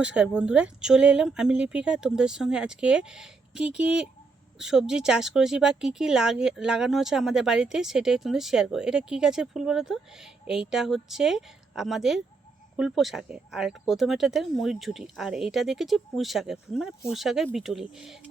নমস্কার বন্ধুরা, চলে এলাম আমি লিপিকা। তোমাদের সঙ্গে আজকে কি কি সবজি চাষ করেছি বা কি কি লাগে, লাগানো আছে আমাদের বাড়িতে সেটাই তোমাদের শেয়ার করো এটা কি গাছের ফুল বলো তো? এইটা হচ্ছে আমাদের কুল্পো শাকে আর প্রথমেটা দেখ ময়ূর ঝুটি আর এইটা দেখেছি পুঁই শাকের ফুল মানে পুঁই শাকের বিটুলি।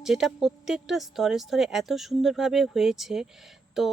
যেটা প্রত্যেকটা স্তরে স্তরে এত সুন্দরভাবে হয়েছে, তো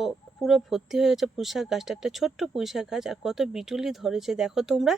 পুরো ভর্তি হয়ে গেছে পুঁইশাক গাছটা। একটা ছোট্ট পুঁইশাক গাছ আর কত বিটুলি ধরেছে। দেখো তোমরা,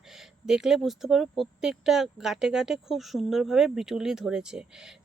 দেখলে বুঝতে পারবে প্রত্যেকটা গাটে গাটে খুব সুন্দরভাবে বিটুলি ধরেছে।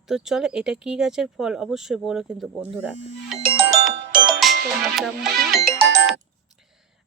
তো চলো, এটা কি গাছের ফল? অবশ্যই বলো কিন্তু বন্ধুরা। মোটামুটি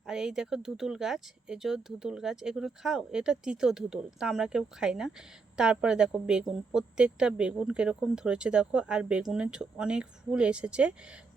আর এই দেখো ধুতুল গাছ, এই যে ধুতুল গাছ, এগুলো খাও, এটা তিতো ধুতুল, তা আমরা কেউ খাই না। তারপরে দেখো বেগুন, প্রত্যেকটা বেগুন কীরকম ধরেছে দেখো, আর বেগুনের ছ- অনেক ফুল এসেছে।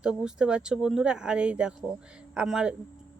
তো বুঝতে পারছ বন্ধুরা, আর এই দেখো, আমার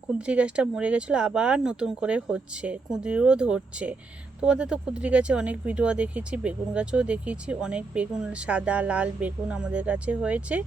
কুঁদরি গাছটা মরে গেছিল, আবার নতুন করে হচ্ছে, কুঁদরিও ধরছে। তোমাদের তো কুঁদরি গাছে অনেক ভিডিও দেখেছি, বেগুন গাছেও দেখিয়েছি অনেক বেগুন, সাদা, লাল বেগুন আমাদের কাছে হয়েছে।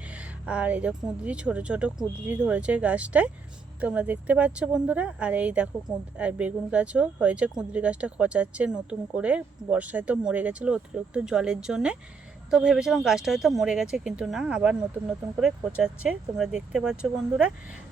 আর এই যে কুঁদরি, ছোট ছোট কুঁদরি ধরেছে গাছটায়। তোমরা দেখতে পাচ্ছ বন্ধুরা, আর এই দেখো আর বেগুন গাছও হয়েছে, কুঁদরি গাছটা খচাচ্ছে নতুন করে, বর্ষায় তো মরে গেছিল অতিরিক্ত জলের জন্যে, তো ভেবেছিলাম গাছটা হয়তো মরে গেছে কিন্তু না, আবার নতুন নতুন করে খোঁচাচ্ছে, তোমরা দেখতে পাচ্ছ বন্ধুরা,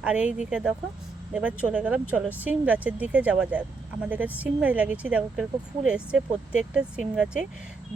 আর এই দিকে দেখো এবার চলে গেলাম, চলো সিম গাছের দিকে যাওয়া যাক। আমাদের কাছে সিম গাছ লাগিয়েছি, দেখো কীরকম ফুল এসছে, প্রত্যেকটা সিম গাছে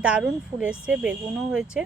দারুণ ফুল এসছে, বেগুনও হয়েছে।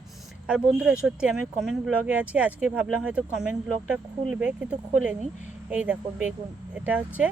আর বন্ধুরা, সত্যি আমি কমেন্ট ব্লগে আছি, আজকে ভাবলাম হয়তো কমেন্ট ব্লগটা খুলবে, কিন্তু খোলেনি। এই দেখো বেগুন, এটা হচ্ছে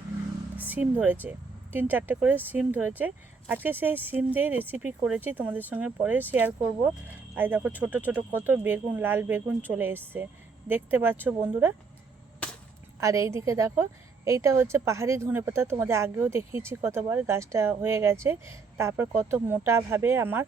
সিম ধরেছে, তিন চারটে করে সিম ধরেছে। আজকে সেই সিম দিয়ে রেসিপি করেছি, তোমাদের সঙ্গে পরে শেয়ার করব। আর দেখো ছোট ছোট কত বেগুন, লাল বেগুন চলে এসছে। দেখতে পাচ্ছ বন্ধুরা? আর এই দিকে দেখো, এইটা হচ্ছে পাহাড়ি ধনেপাতা, তোমাদের আগেও দেখিয়েছি কতবার, গাছটা হয়ে গেছে। তারপর কত মোটাভাবে আমার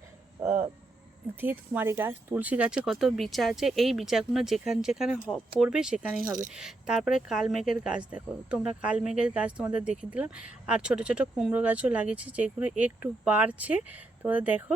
ধীর কুমারী গাছ, তুলসী গাছে কত বিচা আছে, এই বিচাগুলো যেখানে যেখানে পড়বে সেখানেই হবে। তারপরে কালমেঘের গাছ দেখো, তোমরা কালমেঘের গাছ তোমাদের দেখিয়ে দিলাম। আর ছোট ছোট কুমড়ো গাছও লাগিয়েছি, যেগুলো একটু বাড়ছে। তোমরা দেখো,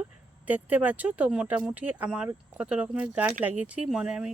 দেখতে পাচ্ছ তো মোটামুটি আমার কত রকমের গাছ লাগিয়েছি, মনে আমি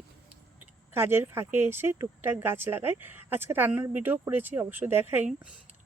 কাজের ফাঁকে এসে টুকটাক গাছ লাগাই। আজকে রান্নার ভিডিও করেছি অবশ্য দেখাই।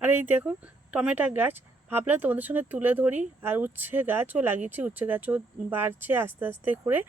আর এই দেখো, টমেটো গাছ। ভাবলাম তোমাদের সঙ্গে তুলে ধরি। আর উচ্ছে গাছও লাগিয়েছি, উচ্ছে গাছও বাড়ছে আস্তে আস্তে করে।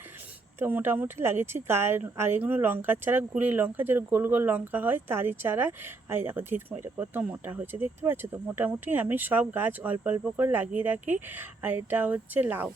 তো মোটামুটি লাগিয়েছি। গায়ের আর এগুলো লঙ্কার চারা গুলি লঙ্কা, যেটা গোল গোল লঙ্কা হয়, তারই চারা। আর দেখো ধীরকুমিটা কত মোটা হয়েছে, দেখতে পাচ্ছ তো? মোটামুটি আমি সব গাছ অল্প অল্প করে লাগিয়ে রাখি। আর এটা হচ্ছে লাউ।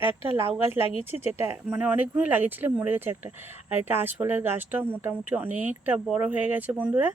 একটা লাউ গাছ লাগিয়েছি যেটা মানে অনেকগুলো লাগিয়েছিল, মরে গেছে একটা। আর এটা আশফলের গাছটাও মোটামুটি অনেকটা বড় হয়ে গেছে বন্ধুরা।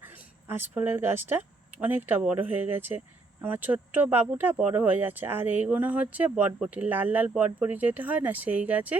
আশফলের গাছটা অনেকটা বড় হয়ে গেছে। আমার ছোট্ট বাবুটা বড় হয়ে যাচ্ছে। আর এইগুলো হচ্ছে বটবটি, লাল লাল বটবটি যেটা হয় না, সেই গাছে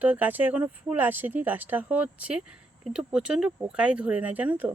তো গাছে এখনও ফুল আসেনি, গাছটা হচ্ছে কিন্তু প্রচণ্ড পোকাই ধরে না জানো তো?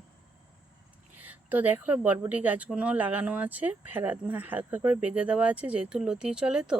তো দেখো, বরবটি গাছগুলো লাগানো আছে, ফেরা মানে হালকা করে বেঁধে দেওয়া আছে, যেহেতু লতি চলে তো।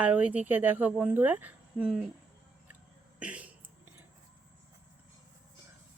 আর ওই দিকে দেখো বন্ধুরা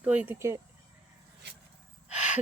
তো ওইদিকে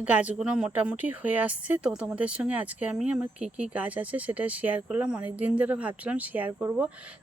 গাছগুলো মোটামুটি হয়ে আসছে। তো তোমাদের সঙ্গে আজকে আমি আমার কি কি গাছ আছে সেটা শেয়ার করলাম। অনেক দিন ধরে ভাবছিলাম শেয়ার করব।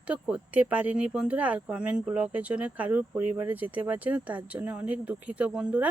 তো করতে পারিনি বন্ধুরা। আর কমেন্ট ব্লকের জন্য কারুর পরিবারে যেতে পারছে না, তার জন্য অনেক দুঃখিত বন্ধুরা।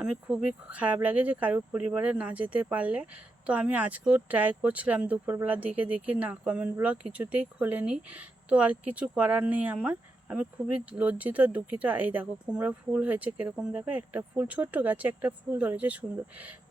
আমি খুবই খারাপ লাগে যে কারুর পরিবারে না যেতে পারলে। তো আমি আজকেও ট্রাই করছিলাম দুপুরবেলার দিকে দেখি না কমেন্ট ব্লগ কিছুতেই খোলেনি। তো আর কিছু করার নেই আমার। আমি খুবই লজ্জিত দুঃখিত। এই দেখো কুমড়া ফুল হয়েছে কীরকম দেখো? একটা ফুল ছোট্ট গাছে একটা ফুল ধরেছে সুন্দর।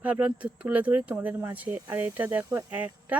ভাবলাম তুলে ধরি তোমাদের মাঝে। আর এটা দেখো একটা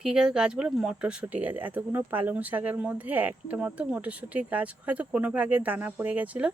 কী গাছ গাছ বলে? মটরশুঁটি গাছ। এতগুলো পালং শাকের মধ্যে একটা মতো মটরশুঁটি গাছ। হয়তো কোনো ভাগে দানা পড়ে গেছিল,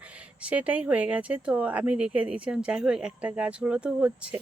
সেটাই হয়ে গেছে। তো আমি রেখে দিয়েছিলাম। যাই হোক, একটা গাছ হলো তো হচ্ছে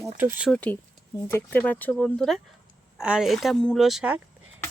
মটরশুঁটি। দেখতে পাচ্ছ বন্ধুরা? আর এটা মূলো শাক।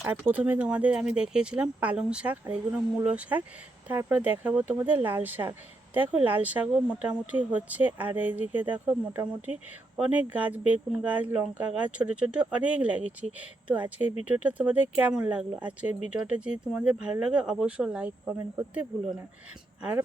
আর প্রথমে তোমাদের আমি দেখিয়েছিলাম পালং শাক আর এগুলো মূলো শাক। তারপর দেখাবো তোমাদের লাল শাক। দেখো, লাল শাকও মোটামুটি হচ্ছে আর এইদিকে দেখো মোটামুটি অনেক গাছ, বেগুন গাছ, লঙ্কা গাছ, ছোটো ছোটো অনেক লাগিয়েছি। তো আজকের ভিডিওটা তোমাদের কেমন লাগল? আজকের ভিডিওটা যদি তোমাদের ভালো লাগে অবশ্যই লাইক কমেন্ট করতে ভুলো না। আর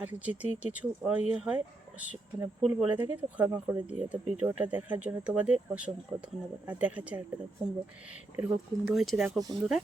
আর যদি কিছু ইয়ে হয় মানে ভুল বলে থাকে তো ক্ষমা করে দিও। তো ভিডিওটা দেখার জন্য তোমাদের অসংখ্য ধন্যবাদ। আর দেখাচ্ছে আরেকটা দেখো, কুমড়ো। এরকম কুমড়ো হয়েছে, দেখো বন্ধুরা।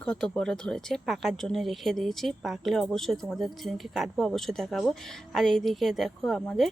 কত বড় ধরেছে। পাকার জন্য রেখে দিয়েছি। পাকলে অবশ্যই তোমাদের সেদিনকে কাটবো, অবশ্যই দেখাবো। আর এইদিকে দেখো আমাদের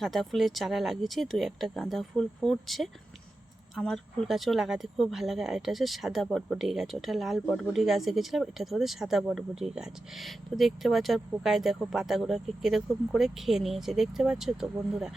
গাঁদা ফুলের চারা লাগিয়েছি। দু একটা গাঁদা ফুল ফুটছে। আমার ফুল গাছও লাগাতে খুব ভালো লাগে। আর এটা হচ্ছে সাদা বটবটি গাছ, ওটা লাল বটবটি গাছ দেখেছিলাম, এটা তো হচ্ছে সাদা বটবটি গাছ। তো দেখতে পাচ্ছ আর পোকায় দেখো পাতাগুলোকে কীরকম করে খেয়ে নিয়েছে, দেখতে পাচ্ছ তো বন্ধুরা?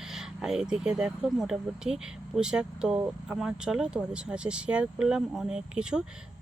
আর এদিকে দেখো মোটামুটি পোশাক তো আমার, চলো তোমাদের সঙ্গে শেয়ার করলাম অনেক কিছু।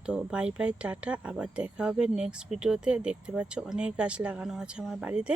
তো বাই বাই টাটা, আবার দেখা হবে নেক্সট ভিডিওতে দেখতে পাচ্ছ অনেক গাছ লাগানো আছে আমার বাড়িতে।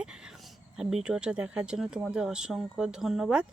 আর ভিডিওটা দেখার জন্য তোমাদের অসংখ্য ধন্যবাদ।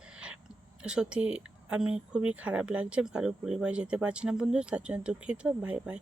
সত্যি আমি খুবই খারাপ লাগছে কারও পরিবার যেতে পারছি না বন্ধু, তার জন্য দুঃখিত বাই বাই